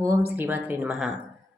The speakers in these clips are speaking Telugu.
ఓం శ్రీమాత్రి నమ.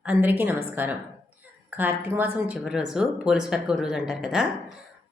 అందరికీ నమస్కారం. కార్తీక మాసం చివరి రోజు పోలీస్ వర్గం రోజు అంటారు కదా?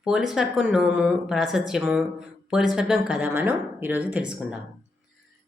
పోలీస్ వర్గం నోము ప్రాశస్త్యము పోలీస్ వర్గం కథ మనం ఈరోజు తెలుసుకుందాం.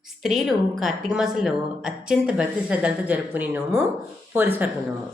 స్త్రీలు కార్తీక మాసంలో అత్యంత భక్తి శ్రద్ధలతో జరుపుకునే నోము పోలీస్ వర్గం నోము.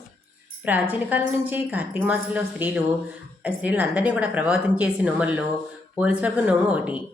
ప్రాచీన కాలం నుంచి కార్తీక మాసంలో స్త్రీలు స్త్రీలందరినీ కూడా ప్రభావితం చేసే నోముల్లో పోలీస్ వర్గం నోము ఒకటి.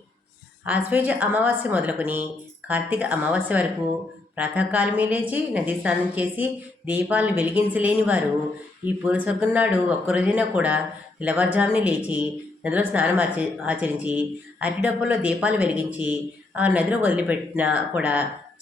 ఆశ్వేజ అమావాస్య మొదలుకొని కార్తీక అమావాస్య వరకు ప్రాతకాలమే లేచి నది స్నానం చేసి దీపాలు వెలిగించలేని వారు. ఈ పూర్వస్వర్గం ఒక్కరోజైనా కూడా తెల్లవారుజామునే లేచి నదిలో స్నానం ఆచ ఆచరించి అరటిడప్పుల్లో దీపాలు వెలిగించి ఆ నదిలో వదిలిపెట్టినా కూడా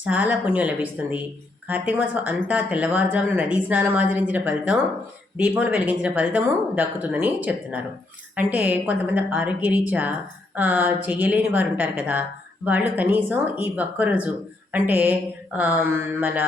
చాలా పుణ్యం లభిస్తుంది. కార్తీక మాసం అంతా తెల్లవారుజామున నదీ స్నానం ఆచరించిన ఫలితం దీపాలు వెలిగించిన ఫలితము దక్కుతుందని చెప్తున్నారు. అంటే కొంతమంది ఆరోగ్యరీత్యా చేయలేని వారు ఉంటారు కదా వాళ్ళు కనీసం ఈ ఒక్కరోజు అంటే మన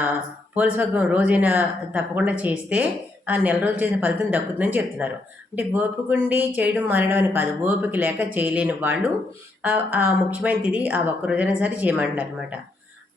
పోలీస్ వర్గం రోజైనా తప్పకుండా చేస్తే ఆ నెల రోజులు చేసిన ఫలితం దక్కుతుందని చెప్తున్నారు. అంటే ఓపికండి చేయడం మానడం అని కాదు ఓపిక లేక చేయలేని వాళ్ళు ఆ- ముఖ్యమైనది ఇది ఆ ఒక్క రోజైనా సరే చేయమంటారు అనమాట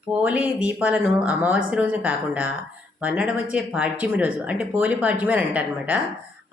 పోలి దీపాలను అమావాస్య రోజున కాకుండా మన్నాడు వచ్చే పాడ్యమి రోజు అంటే పోలి పాడ్యమి అని అంటారనమాట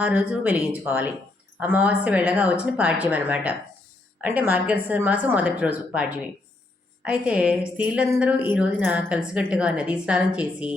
ఆ రోజు వెలిగించుకోవాలి. అమావాస్య వెళ్ళగా వచ్చిన పాడ్యం అనమాట అంటే మార్గశిర మాసం మొదటి రోజు పాడ్యమి. అయితే స్త్రీలందరూ ఈ రోజున కలిసికట్టుగా నదీ స్నానం చేసి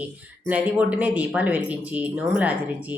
నది ఒడ్డునే దీపాలు వెలిగించి నోములు ఆచరించి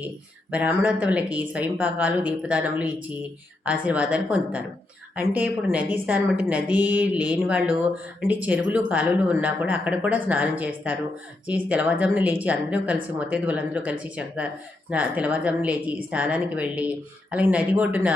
బ్రాహ్మణోత్తములకి స్వయంపాకాలు దీపదానములు ఇచ్చి ఆశీర్వాదాలు పొందుతారు. అంటే ఇప్పుడు నదీ స్నానం అంటే నది లేని వాళ్ళు అంటే చెరువులు కాలువలు ఉన్నా కూడా అక్కడ కూడా స్నానం చేస్తారు. చేసి తెల్లవారుజామున లేచి అందరూ కలిసి మొత్తది వాళ్ళందరూ కలిసి చక్కగా స్నా తెల్లవారుజామున లేచి స్నానానికి వెళ్ళి అలాగే నది ఒడ్డున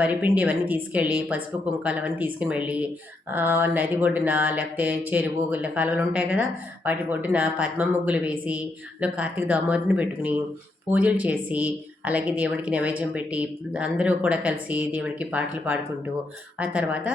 వరిపిండి ఇవన్నీ తీసుకెళ్ళి పసుపు కుంకాలు అవన్నీ తీసుకుని వెళ్ళి నది ఒడ్డున లేకపోతే చెరువు కాలువలు ఉంటాయి కదా వాటి ఒడ్డున పద్మ ముగ్గులు వేసి కార్తీక దామోదరిని పెట్టుకుని పూజలు చేసి అలాగే దేవుడికి నైవేద్యం పెట్టి అందరూ కూడా కలిసి దేవుడికి పాటలు పాడుకుంటూ ఆ తర్వాత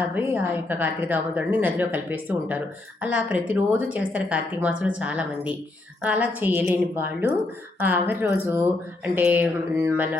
అవి ఆ యొక్క కార్తీక దామోదరుని నదిలో కలిపేస్తూ ఉంటారు. అలా ప్రతిరోజు చేస్తారు కార్తీక మాసంలో చాలామంది. అలా చేయలేని వాళ్ళు ఆఖరి రోజు అంటే మన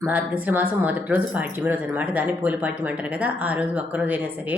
మార్గశ్ర మాసం మొదటి రోజు పాడ్యమి రోజు అనమాట దాన్ని పూల పాడ్యం అంటారు కదా ఆ రోజు ఒక్కరోజైనా సరే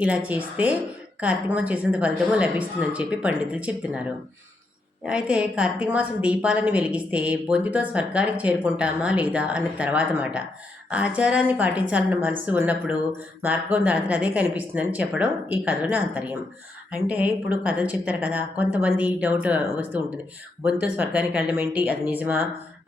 ఇలా చేస్తే కార్తీక మాసం చేసినంత ఫలితము లభిస్తుందని చెప్పి పండితులు చెప్తున్నారు. అయితే కార్తీక మాసం దీపాలను వెలిగిస్తే బొందితో స్వర్గానికి చేరుకుంటామా లేదా అన్న తర్వాత మాట. ఆచారాన్ని పాటించాలన్న మనసు ఉన్నప్పుడు మార్గం దాంట్లో అదే కనిపిస్తుందని చెప్పడం ఈ కథలోని ఆంతర్యం. అంటే ఇప్పుడు కథలు చెప్తారు కదా కొంతమంది డౌట్ వస్తూ ఉంటుంది. బొందితో స్వర్గానికి వెళ్ళడం ఏంటి? అది నిజమా?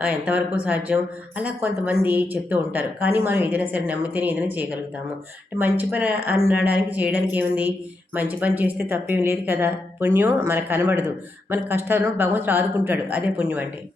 ఎంతవరకు సాధ్యం? అలా కొంతమంది చెప్తూ ఉంటారు. కానీ మనం ఏదైనా సరే నమ్మితేనే ఏదైనా చేయగలుగుతాము. అంటే మంచి పని అనడానికి చేయడానికి ఏముంది? మంచి పని చేస్తే తప్పేం లేదు కదా? పుణ్యం మనకు కనబడదు. మన కష్టాలను భగవంతుడు ఆదుకుంటాడు. అదే పుణ్యం అంటే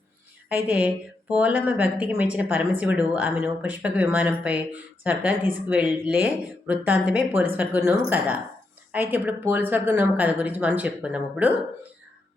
అయితే పోలమ్మ భక్తికి మెచ్చిన పరమశివుడు ఆమెను పుష్పక విమానంపై స్వర్గాన్ని తీసుకువెళ్ళే వృత్తాంతమే పోలీస్ వర్గం నోము కథ అయితే ఇప్పుడు పోలీస్ వర్గం నోము కథ గురించి మనం చెప్పుకుందాం ఇప్పుడు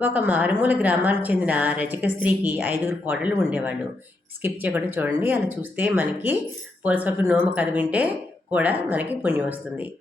ఒక మారుమూల గ్రామానికి చెందిన రజక స్త్రీకి ఐదుగురు కోడళ్ళు ఉండేవాళ్ళు. స్కిప్ చేయకుండా చూడండి అలా చూస్తే మనకి పోలీస్ నోమ నోము కథ వింటే కూడా మనకి పుణ్యం వస్తుంది.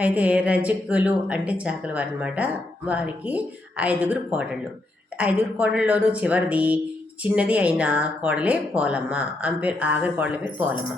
అయితే రజకులు అంటే చాకల వారు అనమాట వారికి ఐదుగురు కోడళ్ళు ఐదుగురు కోడళ్ళలోనూ చివరిది చిన్నది అయిన కోడలే పోలమ్మ. ఆమె పేరు ఆగరి కోడల పేరు పోలమ్మ.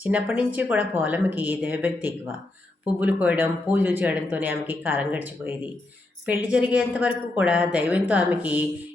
చిన్నప్పటి నుంచి కూడా పోలమ్మకి దైవభక్తి ఎక్కువ. పువ్వులు కోయడం పూజలు చేయడంతోనే ఆమెకి కాలం గడిచిపోయేది. పెళ్ళి జరిగేంత వరకు కూడా దైవంతో ఆమెకి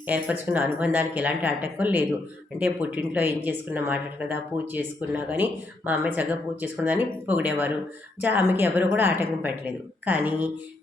ఏర్పరచుకున్న అనుబంధానికి ఎలాంటి ఆటంకం లేదు. అంటే పుట్టింట్లో ఏం చేసుకున్నా మాట్లాడు కదా పూజ చేసుకున్నా కానీ మా అమ్మాయి చక్కగా పూజ చేసుకున్నదని పొగిడేవారు. జా ఆమెకి ఎవరు కూడా ఆటంకం పెట్టలేదు. కానీ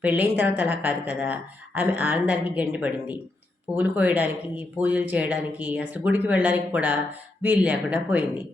పెళ్ళైన తర్వాత అలా కాదు కదా ఆమె ఆనందానికి గండిపడింది పువ్వులు కోయడానికి పూజలు చేయడానికి అసలు గుడికి వెళ్ళడానికి కూడా వీలు లేకుండా పోయింది.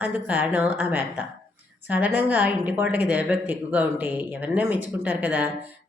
అందుకు కారణం ఆమె అత్త. సాధారణంగా ఇంటి కోటకి దైవభక్తి ఎక్కువగా ఉంటే ఎవరైనా మెచ్చుకుంటారు కదా.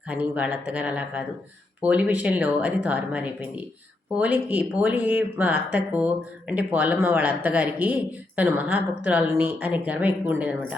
కానీ వాళ్ళ అత్తగారు అలా కాదు. పోలి విషయంలో అది తారుమారైపోయింది. పోలికి పోలి మా అత్తకు అంటే పోలమ్మ వాళ్ళ అత్తగారికి తను మహాభక్తురాలని అనే గర్వం ఎక్కువ ఉండేదనమాట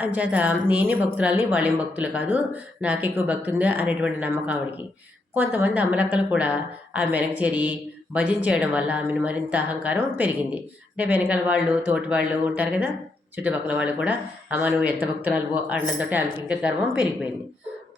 అంచేత నేనే భక్తురాలని వాళ్ళేం భక్తులు కాదు. నాకు ఎక్కువ భక్తి ఉందా అనేటువంటి నమ్మకం ఆవిడికి. కొంతమంది అమ్మలక్కలు కూడా ఆమె వెనక చేరి భజన చేయడం వల్ల ఆమెను మరింత అహంకారం పెరిగింది. అంటే వెనకాల వాళ్ళు తోటి వాళ్ళు ఉంటారు కదా. చుట్టుపక్కల వాళ్ళు కూడా అమ్మ నువ్వు ఎంత భక్తురాలు అనడంతో ఆమెకి ఇంకా గర్వం పెరిగిపోయింది.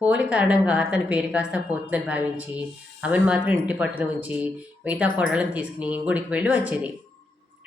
పోలి కారణంగా తన పేరు కాస్త పోతుందని భావించి ఆమెను మాత్రం ఇంటి పట్టున ఉంచి మిగతా కొడలను తీసుకుని గుడికి వెళ్ళి వచ్చేది.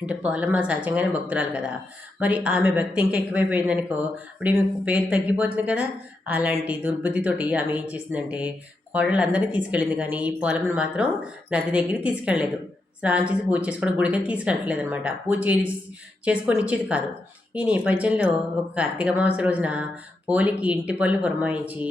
అంటే పోలమ్మ సహజంగానే భక్తురాలు కదా. మరి ఆమె భక్తి ఇంకా ఎక్కువైపోయిందనుకో ఇప్పుడు మీకు పేరు తగ్గిపోతుంది కదా. అలాంటి దుర్బుద్ధితోటి ఆమె ఏం చేసిందంటే కోడలందరినీ తీసుకెళ్ళింది కానీ ఈ పొలంని మాత్రం నది దగ్గరికి తీసుకెళ్ళలేదు. స్నానం చేసి పూజ చేసుకోవడం గుడికి తీసుకెళ్ళట్లేదు అనమాట పూజ చేసి చేసుకొని ఇచ్చేది కాదు. ఈ నేపథ్యంలో ఒక కార్తీక మాస రోజున పోలికి ఇంటి పళ్ళు పురమాయించి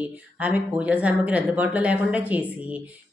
ఆమె పూజా సామాగ్రి అందుబాటులో లేకుండా చేసి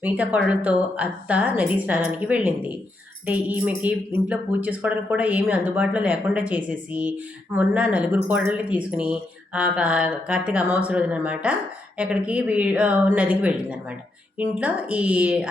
మిగతా కొడలతో అత్త నదీ స్నానానికి వెళ్ళింది. అంటే ఈమెకి ఇంట్లో పూజ చేసుకోవడానికి కూడా ఏమీ అందుబాటులో లేకుండా చేసేసి మొన్న నలుగురు కోడల్ని తీసుకుని ఆ కార్తీక అమావాస్య రోజున అనమాట ఎక్కడికి నదికి వెళ్ళింది అనమాట ఇంట్లో ఈ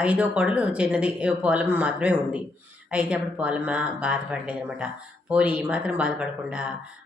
ఐదో కోడలు చిన్నది పొలం మాత్రమే ఉంది. అయితే అప్పుడు పోలమ్మ బాధపడలేదు అనమాట పోలి మాత్రం బాధపడకుండా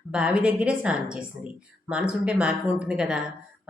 బావి దగ్గరే స్నానం చేసింది. మనసుంటే మార్పు మాకు ఉంటుంది కదా.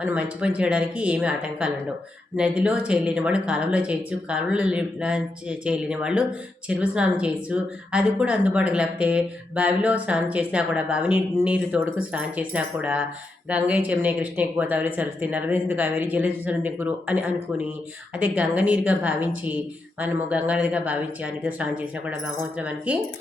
మనం మంచి పని చేయడానికి ఏమీ ఆటంకాలు ఉండవు. నదిలో చేయలేని వాళ్ళు కాలంలో చేయొచ్చు కాలంలో చే- చేయలేని వాళ్ళు చెరువు స్నానం చేయొచ్చు అది కూడా అందుబాటులో లేకపోతే బావిలో స్నానం చేసినా కూడా బావి నీరు తోడుకు స్నానం చేసినా కూడా గంగయ్య చెమ్నే కృష్ణ గోదావరి సరస్వతి నర్మదేశ కావేరి జలసరం దిగురు అని అనుకుని అదే గంగ నీరుగా భావించి మనము గంగా నదిగా భావించి ఆ నీటితో స్నానం చేసినా కూడా భగవంతుడు మనకి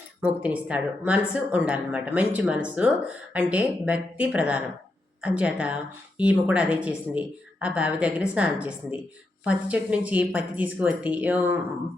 ముక్తినిస్తాడు. మనసు ఉండాలన్నమాట. మంచి మనసు అంటే భక్తి ప్రధానం. అంచేత ఈమె కూడా అదే చేసింది. ఆ బావి దగ్గర స్నానం చేసింది. పత్తి చెట్టు నుంచి పత్తి తీసుకు వత్తి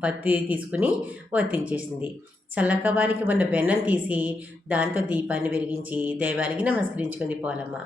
పత్తి తీసుకుని వర్తించేసింది చల్లకవారికి ఉన్న బెన్నం తీసి దాంతో దీపాన్ని వెలిగించి దైవానికి నమస్కరించుకుంది పోలమ్మ.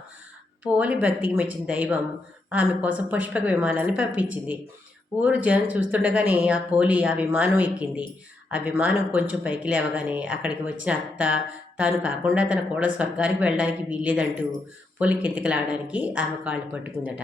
పోలి భక్తికి మెచ్చిన దైవం ఆమె కోసం పుష్పక విమానాన్ని పంపించింది. ఊరు జనం చూస్తుండగానే ఆ పోలి ఆ విమానం ఎక్కింది. ఆ విమానం కొంచెం పైకి లేవగానే అక్కడికి వచ్చిన అత్త తాను కాకుండా తన కూడా స్వర్గానికి వెళ్ళడానికి వీల్లేదంటూ పొలి కిందకి ఆమె కాళ్ళు పట్టుకుందట.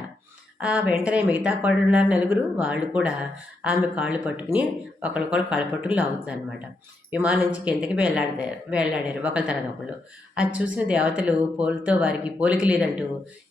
ఆ వెంటనే మిగతా కోడలు ఉన్నారు నలుగురు వాళ్ళు కూడా ఆమె కాళ్ళు పట్టుకుని ఒకరికొకరు కాళ్ళు పట్టుకుని లాగుతుంది అనమాట విమానం నుంచి కిందకి వెళ్ళాడారు వెళ్ళాడారు ఒకరి తర్వాత ఒకళ్ళు. అది చూసిన దేవతలు పోలుతో వారికి పోలిక లేదంటూ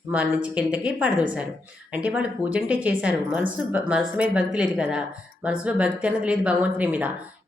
విమానం నుంచి కిందకి పడదోశారు. అంటే వాళ్ళు పూజ అంటే చేశారు. మనసు మనసు మీద భక్తి లేదు కదా. మనసులో భక్తి అన్నది లేదు భగవంతుని మీద.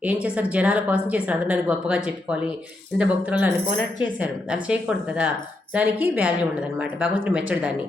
ఏం చేశారు జనాల కోసం చేశారు అందరూ నన్ను గొప్పగా చెప్పుకోవాలి. ఇంత భక్తులు అనుకోనట్టు చేశారు. అది చేయకూడదు కదా? దానికి వాల్యూ ఉండదు అనమాట భగవంతుని మెచ్చడు దాన్ని.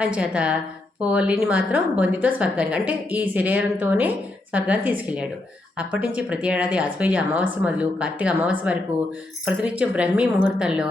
అంచేత పోలిని మాత్రం బొందితో స్వర్గానికి అంటే ఈ శరీరంతోనే స్వర్గాన్ని తీసుకెళ్ళాడు. అప్పటి నుంచి ప్రతి ఏడాది ఆశ్వయుజ అమావాస్య మొదలు కార్తీక అమావాస్య వరకు ప్రతినిత్యం బ్రహ్మీ ముహూర్తంలో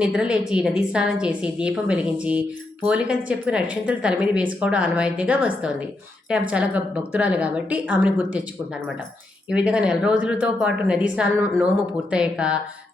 నిద్ర లేచి నదీ స్నానం చేసి దీపం వెలిగించి పోలికలు చెప్పిన అక్షంతలు తల మీద వేసుకోవడం ఆనవాయితీగా వస్తోంది. అంటే ఆమె చాలా భక్తురాలు కాబట్టి ఆమెను గుర్తెచ్చుకుంటున్నాను అనమాట ఈ విధంగా నెల రోజులతో పాటు నదీ స్నానం నోము పూర్తయ్యాక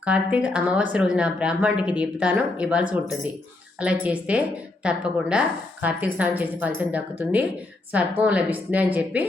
కార్తీక అమావాస్య రోజున బ్రాహ్మణుడికి దీపదానం ఇవ్వాల్సి ఉంటుంది. అలా చేస్తే తప్పకుండా కార్తీక స్నానం చేసే ఫలితం దక్కుతుంది. స్వర్గం లభిస్తుంది అని చెప్పి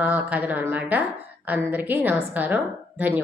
కథనం అనమాట అందరికీ నమస్కారం. ధన్యవాదాలు.